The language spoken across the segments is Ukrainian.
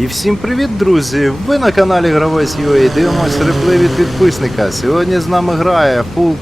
І всім привіт, друзі! Ви на каналі Гравець UA дивимось реплей від підписника. Сьогодні з нами грає Fulk,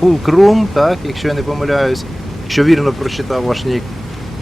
Fulcrum, так, якщо я не помиляюсь, що вірно прочитав ваш нік.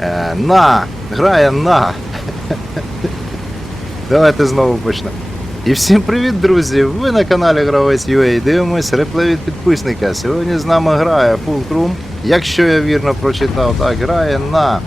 Е, на, грає на. Давайте знову почнемо. І всім привіт, друзі! Ви на каналі Гравець UA дивимось реплей від підписника. Сьогодні з нами грає Fulcrum. Якщо я вірно прочитав, так, грає на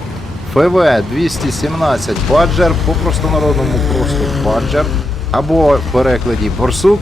ФВ 217 Баджер, по простонародному просто Баджер, або в перекладі Борсук.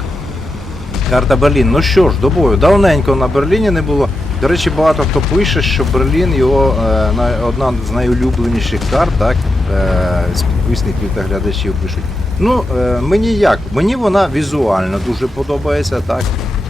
Карта Берлін. Ну що ж, до бою. Давненько на Берліні не було. До речі, багато хто пише, що Берлін його е, одна з найулюбленіших карт, так? Е, з підписників та глядачів пишуть. Ну, е, мені як? Мені вона візуально дуже подобається, так?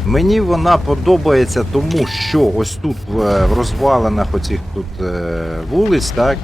Мені вона подобається тому, що ось тут в розвалинах оцих тут е, вулиць, так?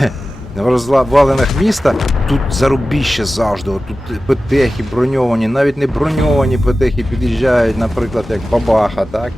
В розвалинах міста тут зарубіще завжди. Тут петехи броньовані, навіть не броньовані петехи під'їжджають, наприклад, як Бабаха, так?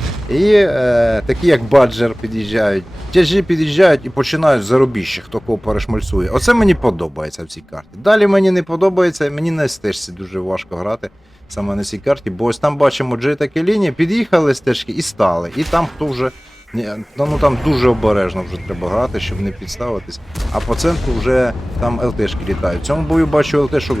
І е, такі, як Баджер, під'їжджають. Тяжі під'їжджають і починають зарубіще, хто кого перешмальцує. Оце мені подобається в цій карті. Далі мені не подобається, мені на стежці дуже важко грати саме на цій карті, бо ось там бачимо такі лінії, під'їхали стежки і стали. І там хто вже. Ні, ну ну, там дуже обережно вже треба грати, щоб не підставитись. А по центру вже там ЛТшки літають. В цьому бою бачу ЛТшок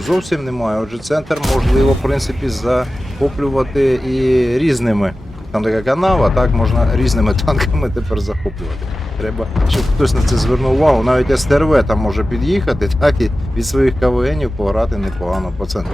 зовсім немає. Отже, центр можливо, в принципі, захоплювати і різними. Там така канава, так можна різними танками тепер захоплювати. Треба, щоб хтось на це звернув увагу. Навіть СТРВ там може під'їхати, так і від своїх КВНів пограти непогано по центру.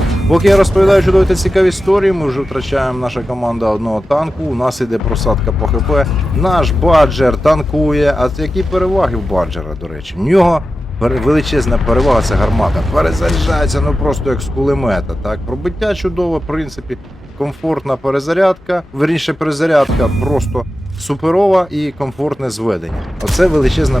Поки я розповідаю чудові та цікаві історії, ми вже втрачаємо наша команда одного танку. У нас іде просадка по ХП. Наш баджер танкує. А які переваги в баджера, до речі? В нього величезна перевага це гармата. Перезаряджається ну просто як з кулемета. Так, пробиття чудове, в принципі, комфортна перезарядка. Верніше, перезарядка просто суперова і комфортне зведення. Оце величезна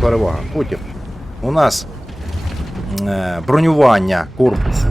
перевага. Потім у нас е, бронювання корпусу.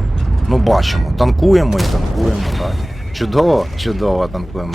Ну, бачимо, танкуємо і танкуємо, так. Чудово, чудово танкуємо.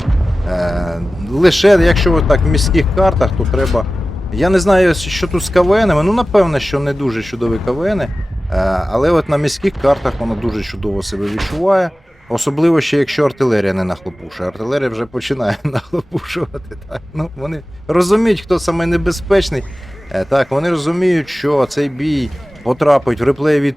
Е, лише якщо так в міських картах, то треба. Я не знаю, що тут з КВНами. Ну, напевно, що не дуже чудові КВНи. Е, але от на міських картах воно дуже чудово себе відчуває. Особливо ще якщо артилерія не нахлопушує. Артилерія вже починає нахлопушувати. Так. Ну, вони розуміють, хто саме небезпечний. Е, Так, вони розуміють, що цей бій потрапить в реплей від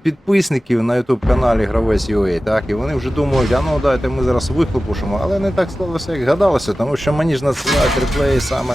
підписників на YouTube каналі Гравець UA, так, і вони вже думають, а ну дайте ми зараз вихлопушимо, але не так склалося, як гадалося, тому що мені ж надсилають реплеї саме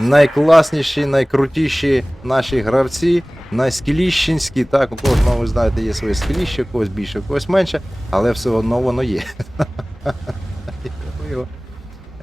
найкласніші, найкрутіші наші гравці, найскіліщенські, так, у кожного, ви знаєте, є своє скіліще, когось більше, когось менше, але все одно воно є.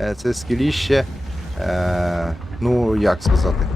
Е, Це скіліще, е, ну як сказати,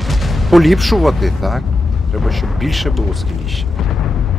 поліпшувати, так? Треба, щоб більше було скіліще.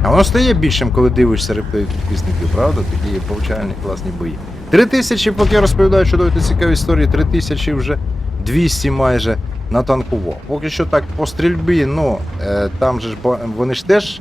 А воно стає більшим, коли дивишся реплеї підписників, правда? Такі повчальні класні бої. Три тисячі, поки я розповідаю чудові та цікаві історії, три тисячі вже 200 майже натанкував. Поки що так по стрільбі, ну е, там же ж вони ж теж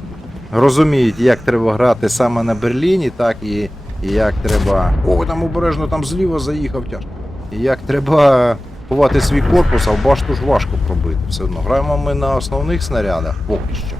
розуміють, як треба грати саме на Берліні, так і, і як треба. О, там обережно там зліва заїхав тяжко. І як треба ховати свій корпус, а в башту ж важко пробити. Все одно. Граємо ми на основних снарядах поки що.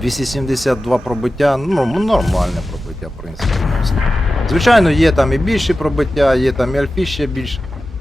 272 пробиття, ну нормальне пробиття, в принципі. Звичайно, є там і більші пробиття, є там і альфі ще більш,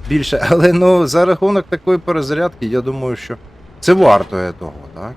більше, але ну, за рахунок такої перезарядки, я думаю, що це вартує того, так?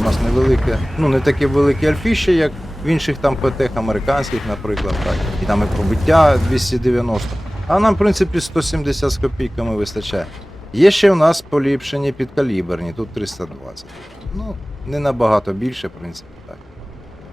У нас невелике, ну не таке велике альфіще, як в інших там ПТ американських, наприклад, так. І там і пробиття 290. А нам, в принципі, 170 з копійками вистачає. Є ще у нас поліпшені підкаліберні, тут 320. Ну, не набагато більше, в принципі,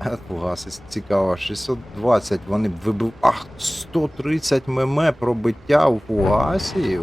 так. Фугаси цікаво, 620 вони б вибив. Ах, 130 мм пробиття у фугасів.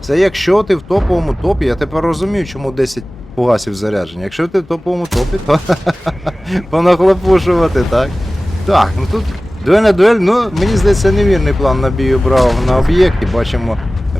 Це якщо ти в топовому топі, я тепер розумію, чому 10 фугасів заряджені. Якщо ти в топовому топі, то понахлопушувати, так? Так, ну тут дуель дуель, ну мені здається, невірний план на бій обрав на об'єкті. Бачимо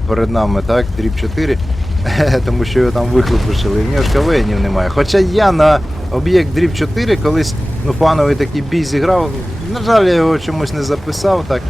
перед нами, так, дріб 4. Тому що його там вихлопушили, і в нього ж КВНів немає. Хоча я на об'єкт Дріб 4 колись ну, фановий такий бій зіграв. На жаль, я його чомусь не записав, так,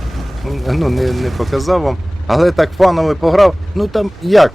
ну, не, не показав вам. Але так фановий пограв. Ну там як?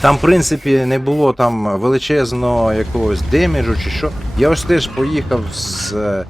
Там, в принципі, не було там величезного якогось деміджу чи що. Я ось теж поїхав з. Е,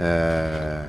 е,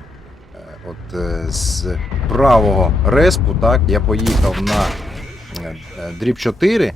от, е, з правого респу, так, я поїхав на е, дріб 4.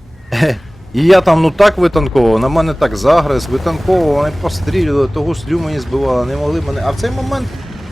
І я там ну так витанковував, на мене так загриз, витанковував, вони пострілювали, того слю мені збивали, не могли мене. А в цей момент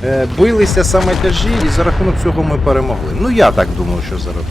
е, билися саме тяжі, і за рахунок цього ми перемогли. Ну я так думаю, що за рахунок.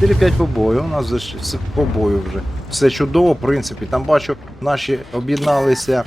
4-5 побою, у нас все по бою вже. Все чудово, в принципі. Там бачу, наші об'єдналися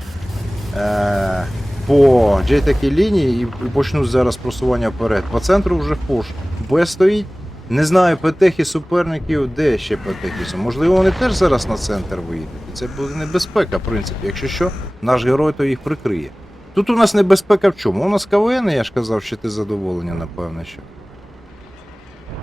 е, по джейтакій лінії і почнуть зараз просування вперед. По центру вже фош. Б стоїть. Не знаю, петехи суперників, де ще петехи? Можливо, вони теж зараз на центр вийдуть. І це буде небезпека, в принципі. Якщо що, наш герой то їх прикриє. Тут у нас небезпека в чому? У нас КВН, я ж казав, що ти задоволення, напевно, що.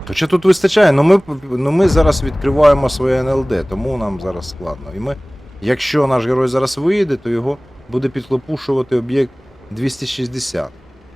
Хоча тут вистачає, ну ми, ну ми зараз відкриваємо своє НЛД, тому нам зараз складно. І ми, якщо наш герой зараз виїде, то його буде підхлопушувати об'єкт 260.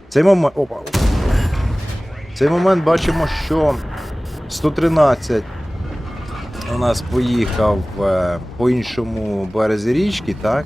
Цей момент. Опа. Цей момент бачимо, що 113 у нас поїхав е, по іншому березі річки, так?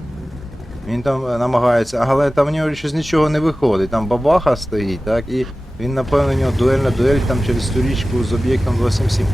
Він там е, намагається, але там в нього щось нічого не виходить. Там бабаха стоїть, так? І він, напевно, у нього дуельна дуель там через цю річку з об'єктом 277.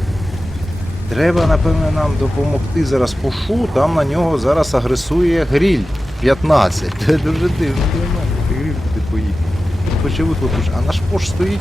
Треба, напевно, нам допомогти зараз пушу, там на нього зараз агресує гріль 15. Це дуже дивно мене. Гріль ти поїхав. Він Хоче вихлопиш, а наш пош стоїть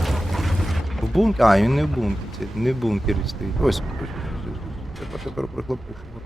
в бункері. А, він не в бункері, не в бункері стоїть. Ось. Треба тепер прихлопушувати.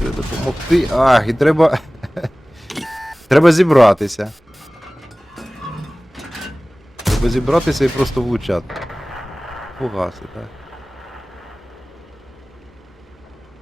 Треба допомогти. Ах, і треба. треба зібратися. Треба зібратися і просто влучати. Фугаси, так.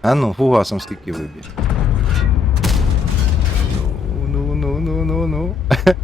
А ну, фугасом скільки виб'є. Ну, ну, ну, ну, ну.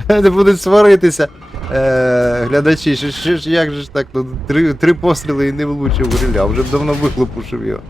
Не будуть сваритися. Е, глядачі, що, що, ж, як же ж так, ну, три, три постріли і не влучив гриля, вже б давно вихлопушив його.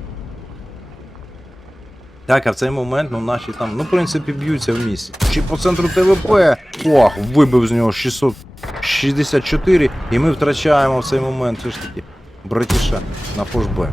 Так, а в цей момент, ну наші там, ну, в принципі, б'ються в місті. Чи по центру ТВП. Ох, вибив з нього 664, і ми втрачаємо в цей момент все ж таки братіша на фошбек.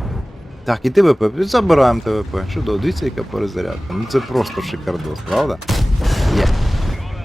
Так, і ТВП, забираємо ТВП. Чудово, дивіться, яка перезарядка. Ну це просто шикардос, правда? Є.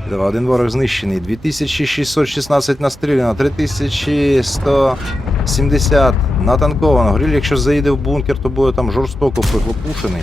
Давай, один ворог знищений. 2616 настріляно, 3170 натанковано. Гриль, якщо заїде в бункер, то буде там жорстоко прихлопушений.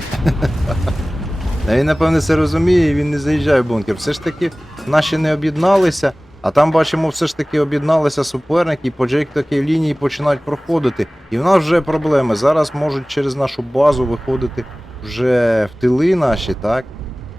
Він, напевне, це розуміє і він не заїжджає в бункер. Все ж таки, наші не об'єдналися, а там бачимо, все ж таки об'єдналися суперники, і по Джейк такій лінії починають проходити. І в нас вже проблеми. Зараз можуть через нашу базу виходити вже в тили наші, так?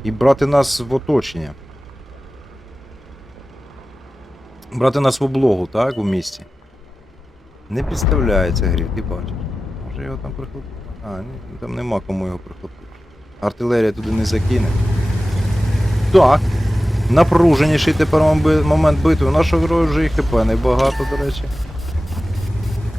І брати нас в оточення. Брати нас в облогу, так, у місті. Не підставляється грів, ти бачиш. Може його там прихлопити? А, ні, там нема кому його прихлопити. Артилерія туди не закине. Так. Напруженіший тепер момент битви. Нашого героя вже і ХП небагато, до речі.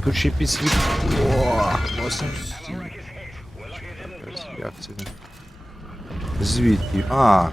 Тут ще підсвіт. О, 87. Як це? Звідки? А,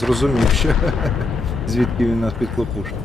зрозумів, що звідки він нас підхлопушив.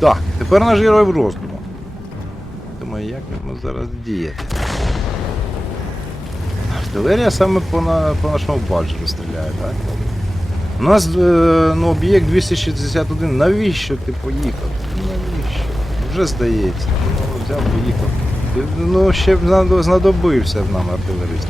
Так, тепер наш герой в роздуму. Думаю, як йому зараз діяти. Артилерія саме по, на, по нашому баджеру стріляє, так? У нас е, ну, об'єкт 261. Навіщо ти поїхав? Навіщо? Вже здається. Ну, взяв, поїхав. Ну, ще б знадобився б нам артилерист.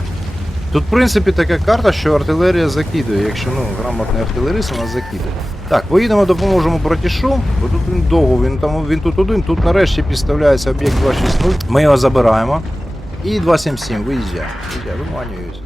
Тут, в принципі, така карта, що артилерія закидує. Якщо ну, грамотний артилерист, вона закидує. Так, поїдемо, допоможемо братішу, бо тут він довго, він там він тут один, тут нарешті підставляється об'єкт 260. Ми його забираємо. І 277, виїжджай. Виїжджай, виманююсь.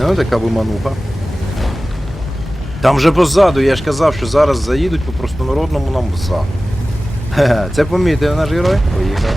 Ну, така вимануха. Там вже позаду, я ж казав, що зараз заїдуть по простонародному нам взаду. Це помітив наш герой. Поїхав.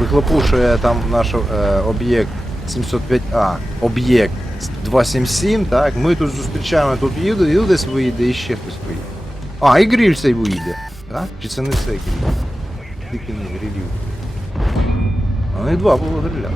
Вихлопушує там наш е, об'єкт 705А, об'єкт 277, так, ми тут зустрічаємо, тут їде, їде десь виїде і ще хтось виїде. А, і гріль цей виїде. Так? Чи це не цей гріль? Тільки не грилів. А не два було гриля.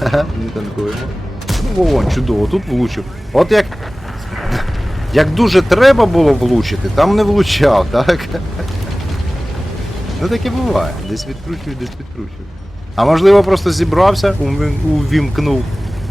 Ха-ха, не танкуємо. Ну, вон, чудово, тут влучив. От як. Як дуже треба було влучити, там не влучав, так? Ну таке буває. Десь відкручую, десь підкручую. А можливо просто зібрався, увімкнув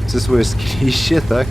це своє скріще, так?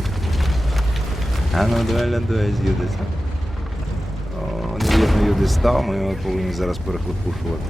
А ну давай давай з'їдеться. Невірно юди став, ми його повинні зараз перехлопушувати.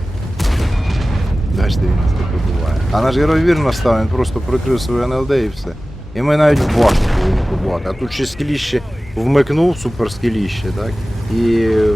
Бачите, він нас таке буває. А наш герой вірно став, він просто прикрив свою НЛД і все. І ми навіть в башню повинні побувати. А тут ще скеліще вмикнув, супер скеліще, так? І е,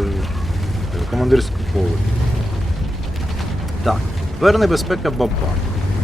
командирське поле. Так, тепер небезпека бабаха.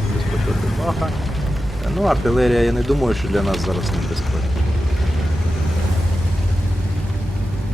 Небезпека бабаха. Ну, артилерія, я не думаю, що для нас зараз небезпека.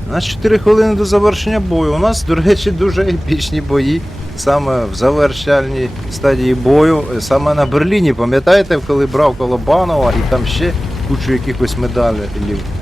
У нас 4 хвилини до завершення бою. У нас, до речі, дуже епічні бої. Саме в завершальній стадії бою, е, саме на Берліні, пам'ятаєте, коли брав Колобанова і там ще кучу якихось медалей.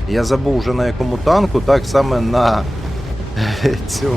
Я забув вже на якому танку, так саме на цьому.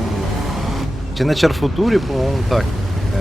Чи на Чарфутурі, по-моєму, так.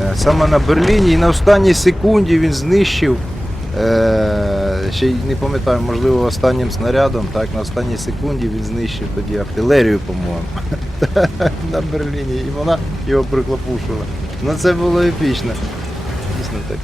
Е, Саме на Берліні і на останній секунді він знищив. Е, ще не пам'ятаю, можливо, останнім снарядом, так, на останній секунді він знищив тоді артилерію, по-моєму. на Берліні. І вона його приклопушила. Ну це було епічно. Дійсно так.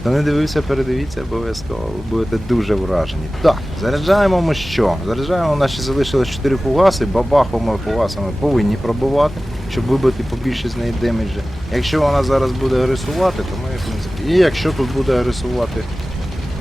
Хто не дивився, передивіться обов'язково. Ви будете дуже вражені. Так, заряджаємо ми що? Заряджаємо, у нас ще залишилось 4 фугаси, бабахами фугасами повинні пробувати, щоб вибити побільше з неї демеджа. Якщо вона зараз буде агресувати, то ми, в принципі. І якщо тут буде агресувати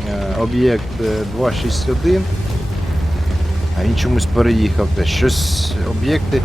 е, об'єкт е, 261, а він чомусь переїхав, те щось об'єкти.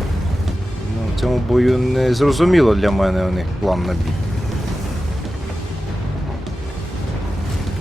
Ну, в цьому бою не зрозуміло для мене у них план на бій.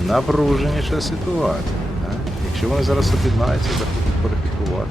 Напруженіша ситуація. Так? Якщо вони зараз об'єднаються, захочуть перепікувати.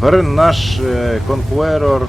Тепер наш е, конкуерор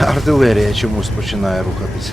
артилерія чомусь починає рухатися.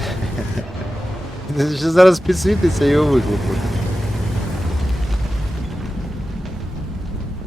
Ще зараз підсвітиться і його викликнуть.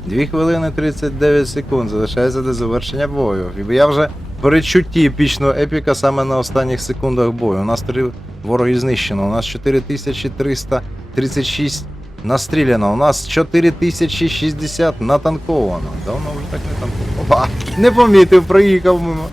2 хвилини 39 секунд залишається до завершення бою. І я вже передчутті епічного епіка саме на останніх секундах бою. У нас три вороги знищено, у нас 4336 настріляно, у нас 4060 натанковано. Давно вже так не танковано. Опа! Не помітив, проїхав мимо.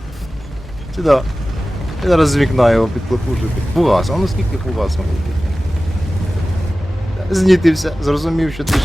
Сюди. І зараз з вікна його підклопушити. Фугас, а ну скільки фугасом буде? Знітився, зрозумів, що ти ж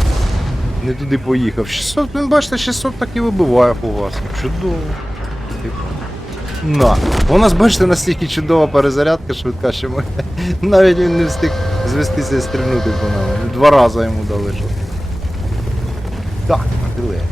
не туди поїхав. 600, він бачите, 600 так і вибиває фугасом. Чудово. На. У нас, бачите, настільки чудова перезарядка швидка, що ми навіть він не встиг звестися і стрільнути по нам. Два рази йому дали що. Так, артилерія.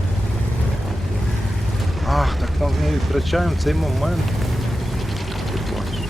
Ах, так там ми втрачаємо цей момент. Ти бачиш.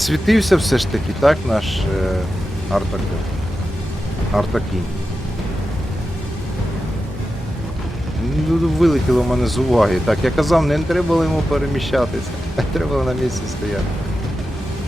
Підсвітився все ж таки, так, наш е, Артак. Артакінь. Ну, вилетіло мене з уваги. Так, я казав, не треба йому переміщатися. Треба на місці стояти.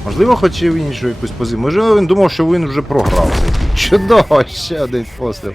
Можливо, хотів іншу якусь позицію. Можливо, він думав, що він вже програв. Чудово, ще один постріл.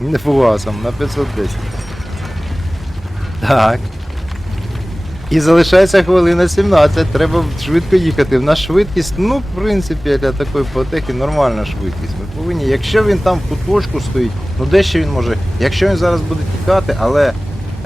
Не фугасом, на 510. Так. І залишається хвилина 17. Треба швидко їхати. В нас швидкість, ну, в принципі, для такої потеки нормальна швидкість. Ми повинні. Якщо він там в куточку стоїть, ну де ще він може. Якщо він зараз буде тікати, але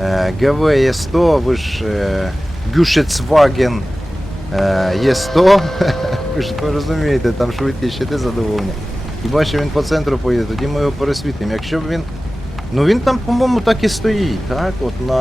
е, ГВ є 100, ви ж е, Гюшецваген е, є 100, ви ж розумієте, там швидкість ще те задоволення. Хіба що він по центру поїде, тоді ми його пересвітимо. Якщо б він. Ну він там, по-моєму, так і стоїть, так? От на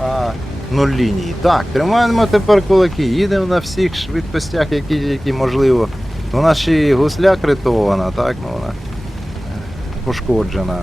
А нуль лінії. Так, тримаємо тепер кулаки, їдемо на всіх швидкостях, які, які можливо. У нас ще й гусля критована, так? Ну вона пошкоджена.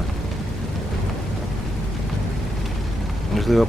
Можливо,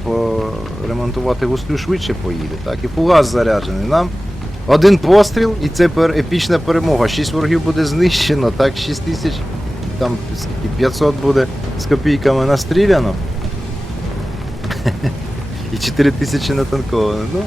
поремонтувати гуслю швидше поїде, так? І фугас заряджений. Нам один постріл і це епічна перемога. Шість ворогів буде знищено, так, 6 тисяч, там 500 буде з копійками настріляно. І 4 тисячі натанковано. Ну,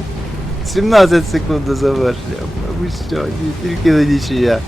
17 секунд до завершення. Ви що, ні, тільки не нічия.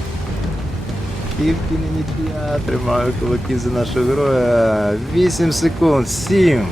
Тільки не нічия. Тримаю кулаки за нашого героя. 8 секунд. 7.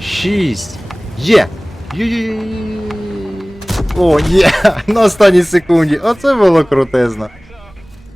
6. Є! Є-є-є-є. О, є! На останній секунді. Оце було крутезно.